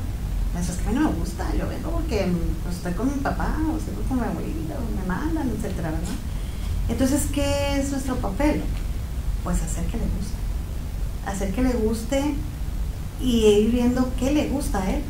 es que a mí no me gusta, yo vengo porque pues, estoy con mi papá, o estoy con mi abuelita, o me mandan, etcétera, ¿verdad? Entonces, ¿qué es nuestro papel? Pues hacer que le guste. Hacer que le guste y ir viendo qué le gusta a él.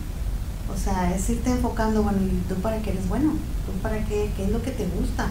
O sea, es irte enfocando, bueno, ¿y tú para qué eres bueno? ¿Tú para qué? ¿Qué es lo que te gusta?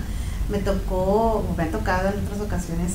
Me tocó, me ha tocado en otras ocasiones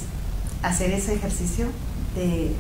hacer ese ejercicio de,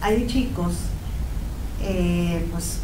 hay chicos, eh, pues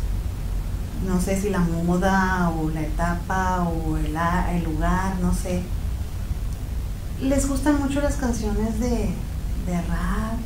no sé si la moda o la etapa o el, el lugar, no sé. Les gustan mucho las canciones de, de rap,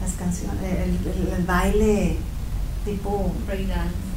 las canciones, el, baile tipo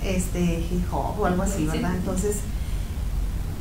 este hip hop o algo así, ¿verdad? Entonces,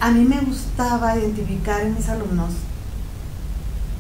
a mí me gustaba identificar en mis alumnos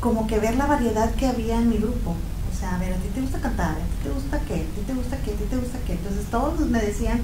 como que ver la variedad que había en mi grupo. O sea, a ver, a ti te gusta cantar, a ti te gusta qué, a ti te gusta qué, a ti te gusta qué. Entonces todos me decían,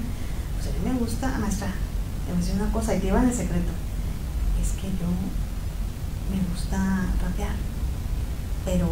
a mí me gusta, maestra, te voy a decir una cosa y te iba en el secreto. Es que yo me gusta rapear, pero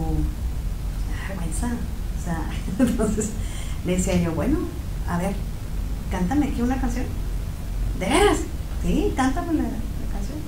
vergüenza. O sea, entonces le decía yo, bueno, a ver, cántame aquí una canción. ¿De veras? Sí, cántame la, canción.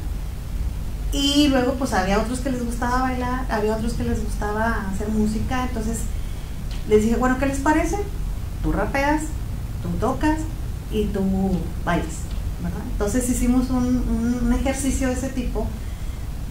Y luego pues había otros que les gustaba bailar, había otros que les gustaba hacer música, entonces les dije, bueno, ¿qué les parece? Tú rapeas, tú tocas y tú bailas. Entonces hicimos un, un, ejercicio de ese tipo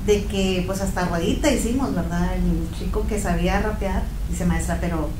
de que pues hasta ruedita hicimos, ¿verdad? El chico que sabía rapear dice maestra, pero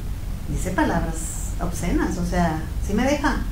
dice palabras obscenas, o sea, ¿sí me deja?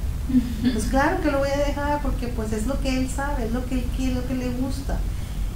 Pues claro que lo voy a dejar porque pues es lo que él sabe, es lo que él quiere, lo que le gusta.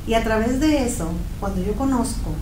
Y a través de eso, cuando yo conozco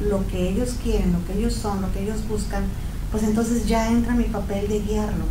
lo que ellos quieren, lo que ellos son, lo que ellos buscan, pues entonces ya entra mi papel de guiarlo,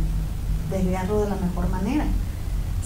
de guiarlo de la mejor manera.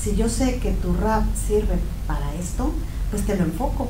Si yo sé que tu rap sirve para esto, pues te lo enfoco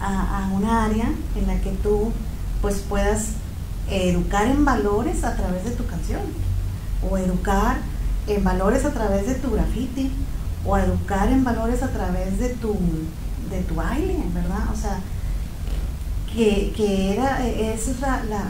a, una área en la que tú pues puedas educar en valores a través de tu canción o educar en valores a través de tu graffiti o educar en valores a través de tu, de tu baile, ¿verdad? O sea, que, que era, esa es la, la,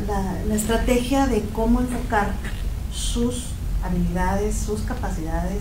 la, estrategia de cómo enfocar sus habilidades, sus capacidades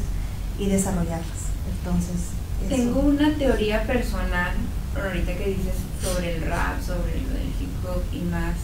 y desarrollarlas. Entonces, tengo una teoría personal, ahorita que dices sobre el rap, sobre el hip hop y más,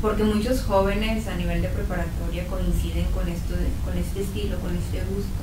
porque muchos jóvenes a nivel de preparatoria coinciden con esto con este estilo, con este gusto.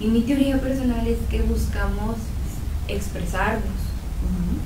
Y mi teoría personal es que buscamos expresarnos.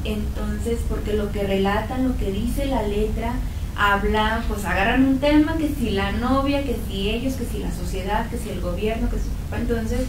Entonces, porque lo que relatan, lo que dice la letra, habla, pues agarran un tema, que si la novia, que si ellos, que si la sociedad, que si el gobierno, que si papá. Entonces,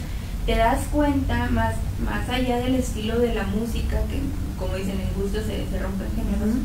te das cuenta, más, más allá del estilo de la música, que como dicen, en gusto se, se rompen géneros,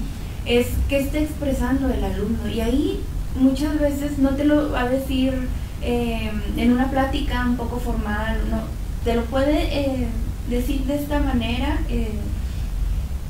es que esté expresando el alumno. Y ahí muchas veces no te lo va a decir eh, en una plática un poco formal, no, te lo puede eh, decir de esta manera eh,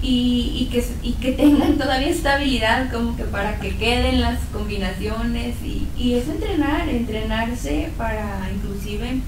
y, que, y que tengan todavía estabilidad como que para que queden las combinaciones y, y es entrenar, entrenarse para inclusive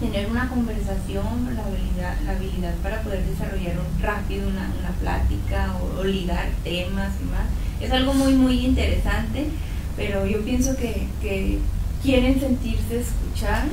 tener una conversación, la habilidad, la habilidad para poder desarrollar rápido una, una plática o, ligar temas y más. Es algo muy, muy interesante, pero yo pienso que, que quieren sentirse escuchados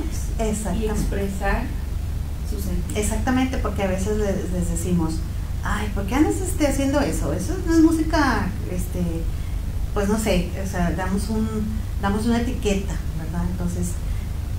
y expresar su sentido. Exactamente, porque a veces les, decimos, ay, ¿por qué andas este, haciendo eso? Eso no es música, este, pues no sé, o sea, damos, un, damos una etiqueta, ¿verdad? Entonces,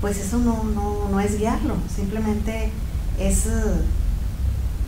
pues eso no, no, no es guiarlo, simplemente es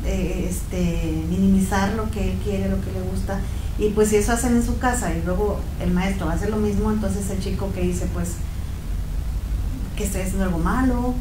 eh, este, minimizar lo que él quiere, lo que le gusta. Y pues si eso hacen en su casa y luego el maestro hace lo mismo, entonces el chico que dice, pues, que estoy haciendo algo malo,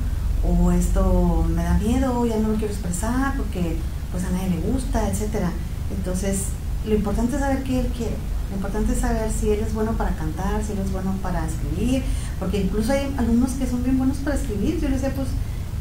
o esto me da miedo, ya no lo quiero expresar porque pues a nadie le gusta, etcétera. Entonces, lo importante es saber qué él quiere. Lo importante es saber si él es bueno para cantar, si él es bueno para escribir, porque incluso hay alumnos que son bien buenos para escribir. Yo les decía, pues,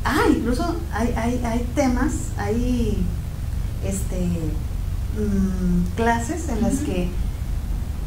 ah, incluso hay, hay, hay temas, hay este, mm, clases en las que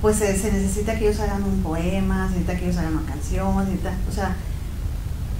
pues se, necesita que ellos hagan un poema, se necesita que ellos hagan una canción, o sea,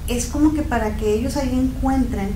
es como que para que ellos ahí encuentren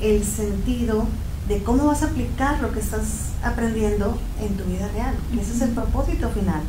el sentido de cómo vas a aplicar lo que estás aprendiendo en tu vida real. Ese es el propósito final,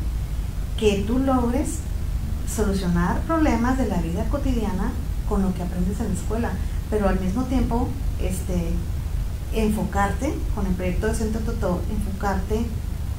que tú logres solucionar problemas de la vida cotidiana con lo que aprendes en la escuela, pero al mismo tiempo este, enfocarte con el proyecto de Centro Totó, enfocarte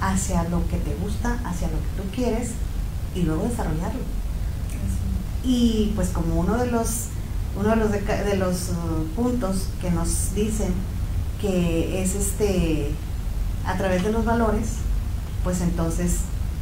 hacia lo que te gusta, hacia lo que tú quieres y luego desarrollarlo. Y pues como uno de los, uno de los, de los uh, puntos que nos dicen que es este a través de los valores, pues entonces,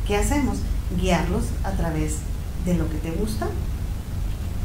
¿qué hacemos? Guiarlos a través de lo que te gusta,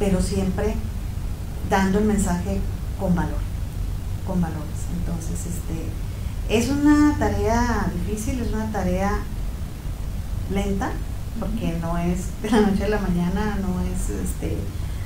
pero siempre dando el mensaje con valor, con valores. Entonces, este, es una tarea difícil, es una tarea lenta, porque no es de la noche a la mañana, no es este,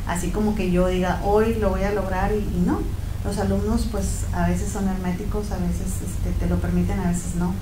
así como que yo diga, hoy lo voy a lograr y no los alumnos pues a veces son herméticos, a veces este, te lo permiten, a veces no.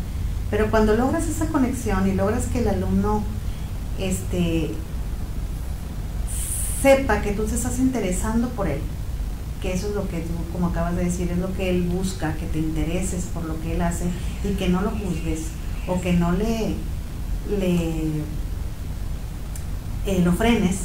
Pero cuando logras esa conexión y logras que el alumno este, sepa que tú te estás interesando por él, que eso es lo que como acabas de decir, es lo que él busca, que te intereses por lo que él hace y que no lo juzgues o que no le, le eh, lo frenes,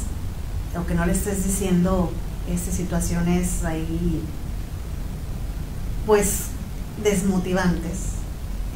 o que no le estés diciendo este, situaciones ahí, pues, desmotivantes.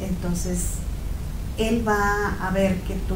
Entonces, él va a ver que tú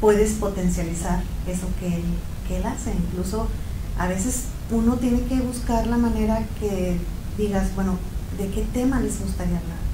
puedes potencializar eso que él, que él hace. Incluso a veces uno tiene que buscar la manera que digas, bueno, ¿de qué tema les gustaría hablar?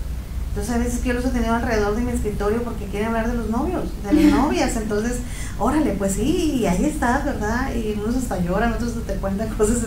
Entonces a veces que yo los he tenido alrededor de mi escritorio porque quieren hablar de los novios, de las novias. Entonces, órale, pues sí, ahí estás, ¿verdad? Y unos hasta lloran, otros te cuentan cosas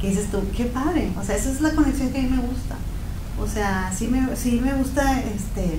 que dices tú, qué padre. O sea, esa es la conexión que a mí me gusta. O sea, sí me, sí me gusta este,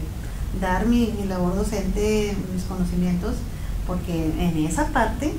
dar mi, mi labor docente, mis conocimientos, porque en esa parte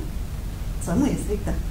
soy muy estricta.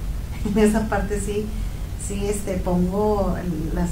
En esa parte sí, sí este, pongo las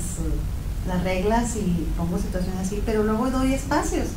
las reglas y pongo situaciones así, pero luego doy espacios,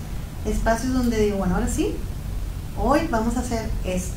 espacios donde digo, bueno, ahora sí, hoy vamos a hacer esto,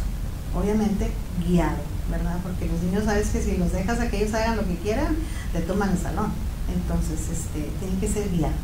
obviamente guiado, ¿verdad? Porque los niños sabes que si los dejas a que ellos hagan lo que quieran, te toman el salón, entonces este, tiene que ser guiado.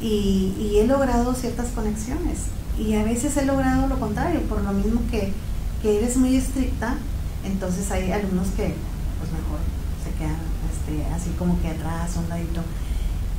Y, he logrado ciertas conexiones y a veces he logrado lo contrario, por lo mismo que, que eres muy estricta, entonces hay alumnos que pues mejor se quedan este, así como que atrás, un ladito.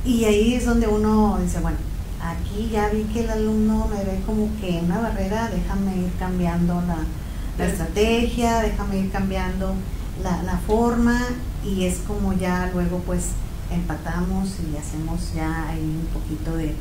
Y ahí es donde uno dice, bueno, aquí ya vi que el alumno me ve como que una barrera, déjame ir cambiando la, estrategia, déjame ir cambiando la, forma y es como ya luego pues empatamos y hacemos ya ahí un poquito de,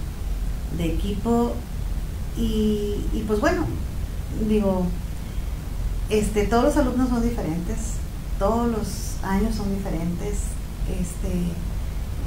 equipo. Y, y, pues bueno, digo, este, todos los alumnos son diferentes, todos los años son diferentes, este,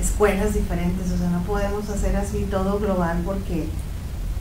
escuelas diferentes, o sea, no podemos hacer así todo global porque,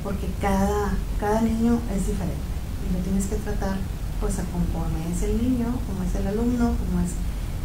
porque cada, cada niño es diferente y lo tienes que tratar pues a conforme es el niño, como es el alumno, como es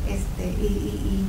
este, y, y,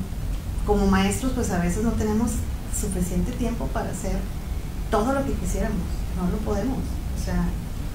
como maestros pues a veces no tenemos suficiente tiempo para hacer todo lo que quisiéramos, no lo podemos, o sea,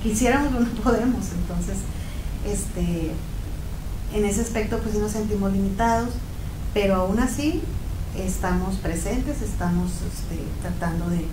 quisiéramos pero no podemos, entonces este en ese aspecto pues sí nos sentimos limitados, pero aún así estamos presentes, estamos este, tratando de,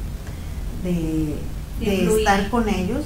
de, estar con ellos,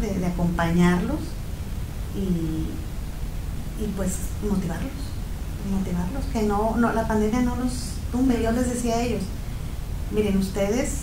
de, acompañarlos y, y, pues motivarlos, motivarlos, que no, no, la pandemia no los tumbe. Yo les decía a ellos, miren ustedes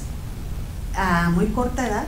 a muy corta edad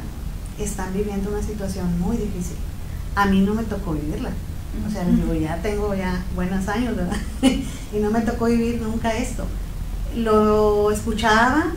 están viviendo una situación muy difícil. A mí no me tocó vivirla. O sea, yo ya tengo ya buenos años, ¿verdad? y no me tocó vivir nunca esto lo escuchaba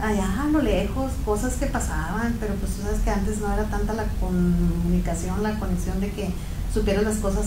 allá a lo lejos, cosas que pasaban, pero pues tú sabes que antes no era tanta la comunicación, la conexión de que supieras las cosas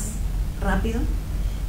rápido.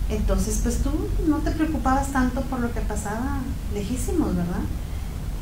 Entonces, pues tú no te preocupabas tanto por lo que pasaba lejísimos, ¿verdad?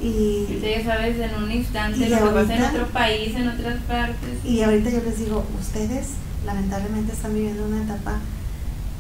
Y, ya sabes en un instante lo que pasa en otro país, en otras partes. Y ahorita yo les digo, ustedes lamentablemente están viviendo una etapa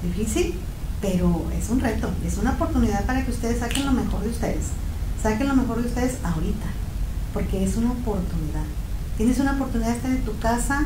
difícil, pero es un reto, es una oportunidad para que ustedes saquen lo mejor de ustedes, saquen lo mejor de ustedes ahorita, porque es una oportunidad. Tienes una oportunidad de estar en tu casa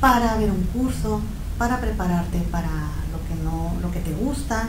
para ver un curso, para prepararte para lo que no, lo que te gusta,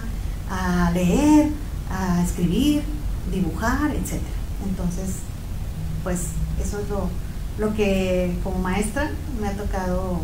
a leer, a escribir, dibujar, etc. Entonces, pues eso es lo, lo que como maestra me ha tocado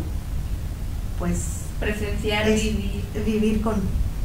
pues presenciar, vivir. vivir con,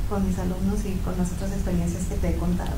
con mis alumnos y con las otras experiencias que te he contado.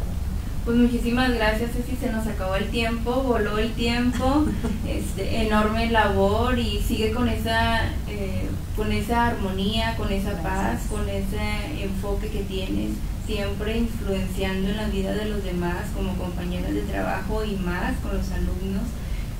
Pues muchísimas gracias, Ceci, se nos acabó el tiempo, voló el tiempo, este, enorme labor y sigue con esa, eh, con esa armonía, con esa paz, con ese enfoque que tienes, siempre influenciando en la vida de los demás como compañeros de trabajo y más con los alumnos.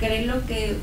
Creo que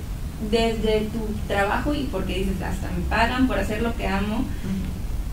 desde tu trabajo y porque dices hasta me pagan por hacer lo que amo,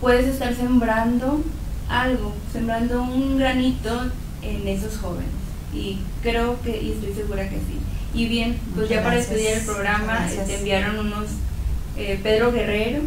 puedes estar sembrando algo, sembrando un granito en esos jóvenes. Y creo que, y estoy segura que sí. Y bien, pues ya para estudiar el programa te enviaron unos eh, Pedro Guerrero,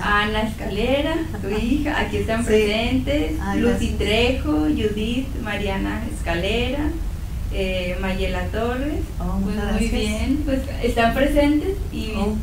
ah. Ana Escalera, tu hija, aquí están presentes, Lucy Trejo, Judith, Mariana Escalera, eh, Mayela Torres, oh, pues muy bien, pues están presentes y oh.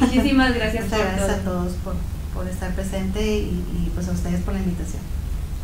muchísimas gracias Muchas gracias a todos por, por estar presente y, y pues a ustedes por la invitación.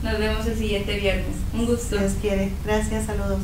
Nos vemos el siguiente viernes. Un gusto. Dios quiere. Gracias, saludos.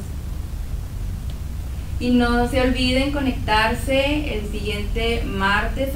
Y no se olviden conectarse el siguiente martes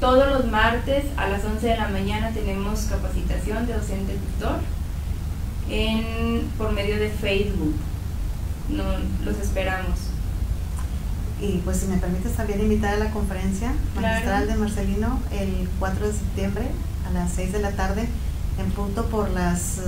todos los martes a las 11 de la mañana tenemos capacitación de docente tutor en, por medio de Facebook. No, los esperamos. Y pues si me permites también invitar a la conferencia magistral de Marcelino el 4 de septiembre a las 6 de la tarde en punto por las eh,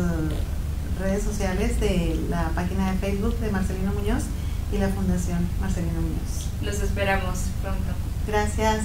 redes sociales de la página de Facebook de Marcelino Muñoz y la Fundación Marcelino Muñoz. Los esperamos pronto. Gracias.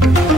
Gracias.